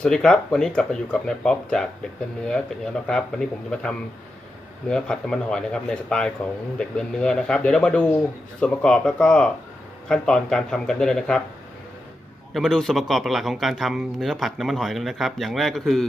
สวัสดีครับ วันนี้กลับมาอยู่กับนายป๊อปจากเด็กเดินเนื้อกันแล้วนะครับ วันนี้ผมจะมาทำเนื้อผัดน้ำมันหอยนะครับ ในสไตล์ของเด็กเดินเนื้อนะครับ เดี๋ยวเรามาดูส่วนประกอบแล้วก็ขั้นตอนการทำกันได้เลยนะครับเรามาดูส่วนประกอบหลักๆของการทำเนื้อผัดน้ำมันหอยกันนะครับ อย่างแรกก็คือ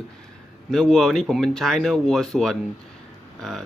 เนื้อวัววันนี้ผมเป็นใช้เนื้อวัวส่วน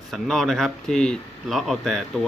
สันนอกนะครับ ที่เลาะเอาแต่ตัว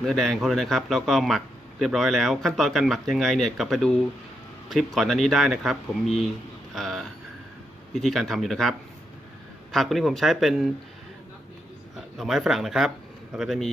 เนื้อแดงเขาเลยนะครับ แล้วก็หมักเรียบร้อยแล้ว ขั้นตอนการหมักยังไงเนี่ยกลับไปดูคลิปก่อนหน้านี้ได้นะครับ ผมมี วิธีการทำอยู่นะครับ ผักวันนี้ผมใช้เป็นเอ่อหน่อไม้ฝรั่งนะครับแล้วก็จะมี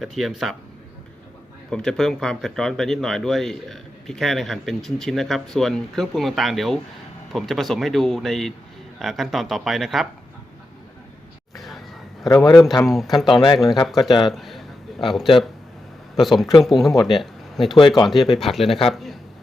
กระเทียมสับ ผมจะเพิ่มความเผ็ดร้อนไปนิดหน่อยด้วยเอ่อพริกแห้งหั่นเป็นชิ้นๆนะครับ ส่วนเครื่องปรุงต่างๆ เดี๋ยว ผมจะผสมให้ดูในขั้นตอนต่อไปนะครับ เรามาเริ่มทำขั้นตอนแรกเลยนะครับ ก็จะผมจะผสมเครื่องปรุงทั้งหมดเนี่ยในถ้วยก่อนที่จะไปผัดเลยนะครับ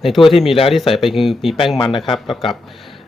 ในถ้วยที่มีแล้วที่ใส่ไปคือมีแป้งมันนะครับแล้วกับ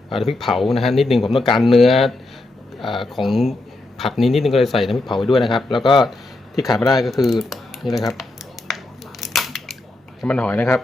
น้ำพริกเผานะฮะนิดหนึ่งผมต้องการเนื้ออของผัดนี้นิดนึงก็เลยใส่น้ำพริกเผาไปด้วยนะครับ แล้วก็ที่ขาดไม่ได้ก็คือนี่นะครับน้ำมันหอยนะครับ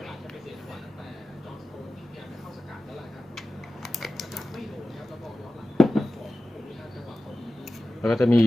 แล้วก็จะมี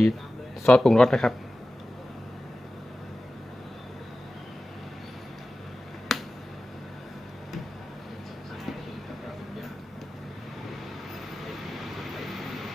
ซอสปรุงรสนะครับ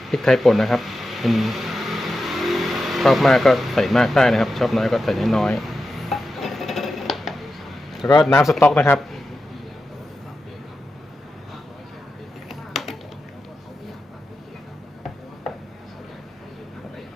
พริกไทยป่นนะครับ เป็นชอบมากก็ใส่มากได้นะครับ ชอบน้อยก็ใส่น้อยๆแล้วก็น้ำสต๊อกนะครับ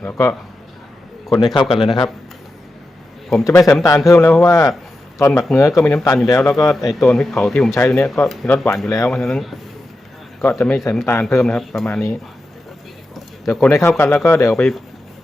แล้วก็คนให้เข้ากันเลยนะครับ ผมจะไม่ใส่น้ำตาลเพิ่มแล้วเพราะว่าตอนหมักเนื้อก็มีน้ำตาลอยู่แล้ว แล้วก็ไอตัวพริกเผาที่ผมใช้ตัวนี้ก็มีรสหวานอยู่แล้วเพราะฉะนั้น ก็จะไม่ใส่น้ำตาลเพิ่มนะครับ ประมาณนี้ เดี๋ยวคนให้เข้ากันแล้วก็เดี๋ยวไป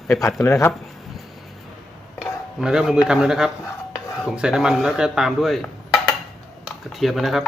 ไปผัดกันเลยนะครับ มาเริ่มลงมือทำเลยนะครับ ผมใส่น้ำมันแล้วก็ตามด้วยกระเทียมนะครับ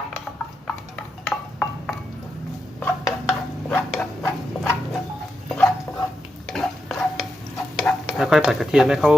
แล้วค่อยผัดกระเทียมให้เขา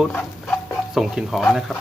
ส่งกลิ่นหอมนะครับ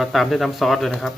ก็ตามด้วยน้ำซอสเลยนะครับ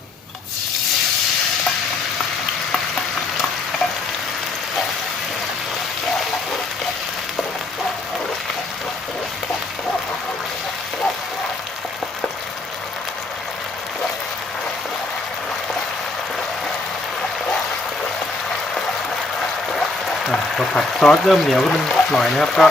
พอผัดซอสเริ่มเหนียวขึ้นหน่อยนะครับ ก็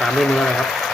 ตามด้วยเนื้อเลยครับ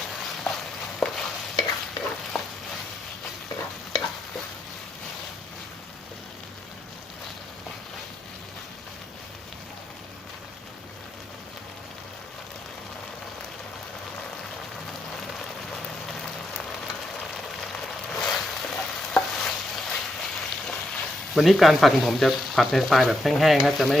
วันนี้การผัดของผมจะผัดในสไตล์แบบแห้งๆครับจะไม่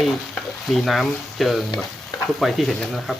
มีน้ำเจิงแบบทุกไปที่เห็นกันนะครับ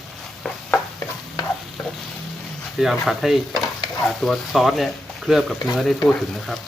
พยายามผัดให้ตัวซอสเนี่ยเคลือบกับเนื้อได้ทั่วถึงนะครับ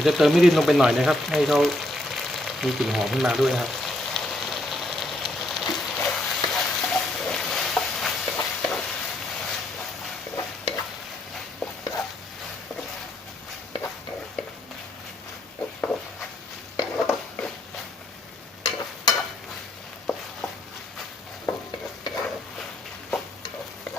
ผมจะเติมมิรินลงไปหน่อยนะครับ ให้เขามีกลิ่นหอมขึ้นมาด้วยครับ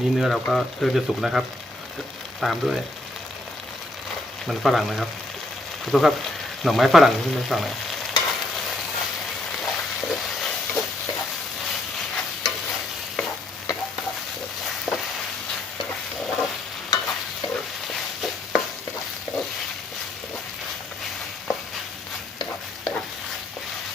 นี่เนื้อเราก็เริ่มจะสุกนะครับ ตามด้วย มันฝรั่งนะครับขอโทษครับหน่อไม้ฝรั่งที่มันฝรั่งนะ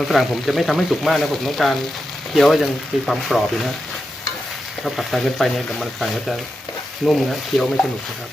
มันฝรั่งผมจะไม่ทำให้สุกมากนะผมต้องการเคี้ยวยังมีความกรอบอยู่นะถ้าผัดนานเกินไปเนี่ยเดี๋ยวมันฝรั่งก็จะนุ่มนะเคี้ยวไม่สนุกนะครับ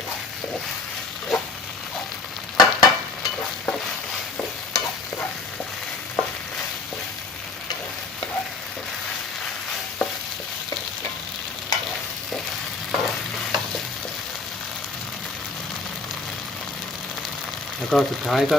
แล้วก็สุดท้ายก็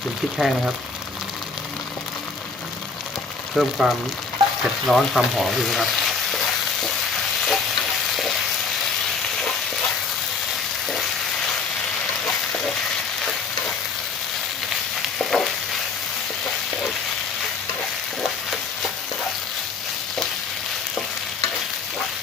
เป็นพริกแห้งนะครับ เพิ่มความเผ็ดร้อนความหอมอีกนะครับ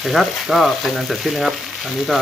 โอเคครับก็เป็นอันเสร็จสิ้นนะครับ อันนี้ก็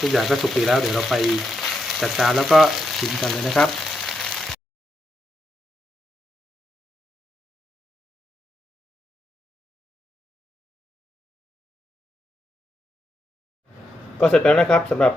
ทุกอย่างก็สุกดีแล้ว เดี๋ยวเราไปจัดจานแล้วก็ชิมกันเลยนะครับ ก็เสร็จแล้วนะครับสำหรับ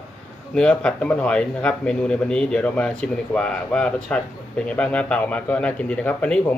เนื้อผัดน้ำมันหอยนะครับ เมนูในวันนี้เดี๋ยวเรามาชิมกันดีกว่า ว่ารสชาติเป็นไงบ้างหน้าตาออกมาก็น่ากินดีนะครับ วันนี้ผม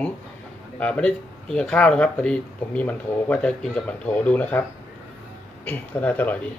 ไม่ได้กินกับข้าวนะครับพอดีผมมีมันโถว่าจะกินกับมันโถดูนะครับ ก็น่าจะอร่อยดี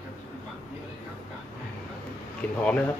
กลิ่นหอมนะครับ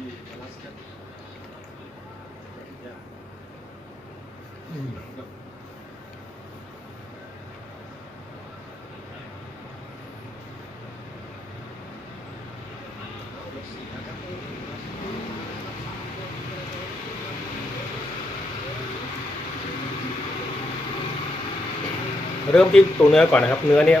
เริ่มที่ตัวเนื้อก่อนนะครับ เนื้อเนี่ย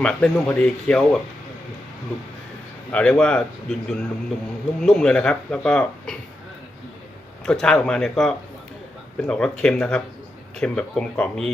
หมักได้นุ่มพอดีเคี้ยวแบบนุ่มอ่าเรียกว่าหยุ่นหยุ่นนุ่มนุ่มนุ่มนุ่มเลยนะครับ แล้วก็ก็ชาติออกมาเนี่ยก็เป็นออกรสเค็มนะครับ เค็มแบบกลมกล่อมมี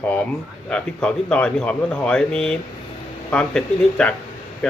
หอมอาพริกเผานิดหน่อยมีหอมน้นหอยมีความเผ็ดนิดๆจาก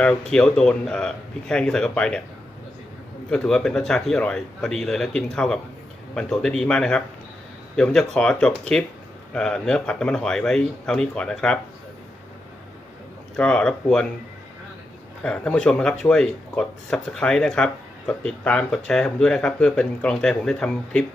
เราเคี้ยวโดนอ่อพริกแห้งที่ใส่เข้าไปเนี่ย ก็ถือว่าเป็นรสชาติที่อร่อยพอดีเลยแล้วกินเข้ากับมันโถได้ดีมากนะครับ เดี๋ยวผมจะขอจบคลิป เนื้อผัดน้ำมันหอยไว้เท่านี้ก่อนนะครับ ก็รบกวนท่านผู้ชมนะครับช่วยกด subscribe นะครับ กดติดตามกดแชร์ให้ผมด้วยนะครับ เพื่อเป็นกำลังใจผมได้ทำคลิป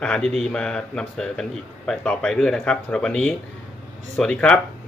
อาหารดีๆ มานำเสนอกันอีกไปต่อไปเรื่อยนะครับสำหรับวันนี้ สวัสดีครับ